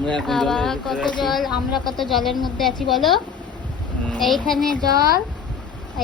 বাবা কত জল? আমরা কত জলের মধ্যে আছি বলো? এইখানে জল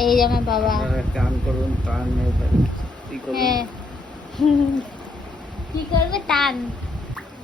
এই যে আমার বাবা। টান করুন টান কি হ্যাঁ। কি করবে? টান।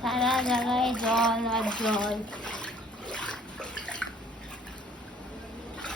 সারা জায়গায় জল আর জল।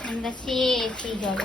আমরা সেই জল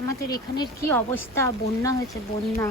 আমাদের এখানের কি অবস্থা? বন্যা হয়েছে, বন্যা।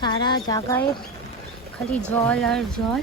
সারা জায়গায় খালি জল আর জল।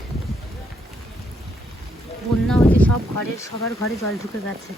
বন্যা হয়েছে সব ঘরের, সবার ঘরে জল ঢুকে গেছে।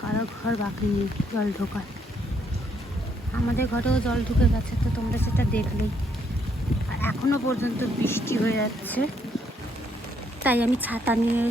কারও ঘর বাকি নেই, জল ঢোকার। আমাদের ঘরেও জল ঢুকে গেছে, তো তোমরা সেটা দেখলেই আর এখনও পর্যন্ত বৃষ্টি হয়ে যাচ্ছে। তাই আমি ছাতা নিয়ে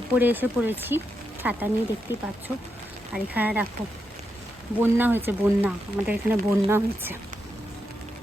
উপরে এসে পড়েছি। ছাতা নিয়ে দেখতেই পাচ্ছ। আর এখানে দেখো বন্যা হয়েছে, বন্যা। আমাদের এখানে বন্যা হয়েছে।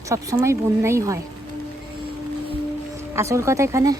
সবসময় বন্যাই হয়। আসল কথা এখানে,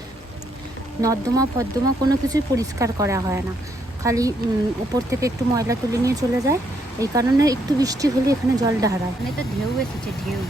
নর্দমা, ফর্দমা কোনো কিছুই পরিষ্কার করা হয় না। খালি উপর থেকে একটু ময়লা তুলে নিয়ে চলে যায়। এই কারণে একটু বৃষ্টি হলে এখানে জল ঢাড়ায় এখানে তো ঢেউ এসেছে, ঢেউ।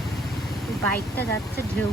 বাইকটা যাচ্ছে, ঢেউ।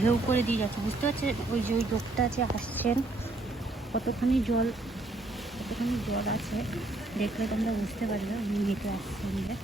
ঢেউ করে দিয়ে যাচ্ছে। বুঝতে পারছেন? ওই যে ওই লোকটা যে আসছেন, কতখানি জল কতখানি জল আছে। দেখলে তোমরা বুঝতে পারবে, আমি হেঁটে আসছি যে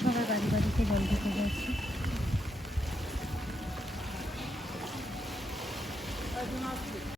সবার বাড়ি বাড়িতে জল ঢুকে যাচ্ছে।